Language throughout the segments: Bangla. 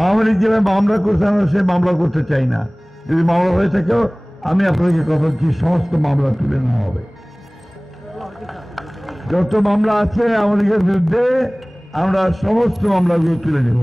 আওয়ামী লীগ যেভাবে মামলা করছে, আমরা সে মামলা করতে চাই না। যদি মামলা হয়ে থাকেও আমি আপনাকে কথা বলছি সমস্ত মামলা তুলে নেওয়া হবে। যত মামলা আছে লীগের বিরুদ্ধে, আমরা সমস্ত মামলাগুলো তুলে নেব।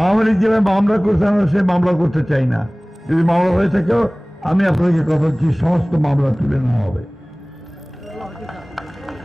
আওয়ামী লীগ যেভাবে মামলা করছে, আমরা সে মামলা করতে চাই না। যদি মামলা হয়ে থাকেও আমি আপনাকে কথা বলছি সমস্ত মামলা তুলে নেওয়া হবে।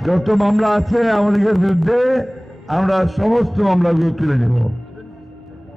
যত মামলা আছে লীগের বিরুদ্ধে, আমরা সমস্ত মামলাগুলো তুলে নেব।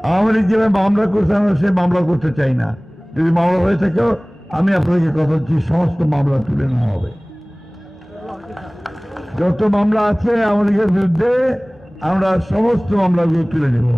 আওয়ামী লীগ যেভাবে মামলা করছে, আমরা সে মামলা করতে চাই না। যদি মামলা হয়ে থাকেও, আমি আপনাকে কথা বলছি সমস্ত মামলা তুলে নেওয়া হবে। যত মামলা আছে লীগের বিরুদ্ধে, আমরা সমস্ত মামলাগুলো তুলে নেব।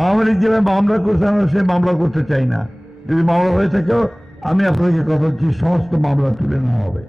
আওয়ামী লীগ যেভাবে মামলা করছে, আমরা সে মামলা করতে চাই না। যদি মামলা হয়ে থাকেও, আমি আপনাকে কথা বলছি সমস্ত মামলা তুলে নেওয়া হবে।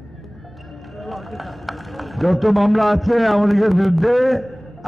যত মামলা আছে লীগের বিরুদ্ধে,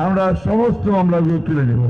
আমরা সমস্ত মামলাগুলো তুলে নেব।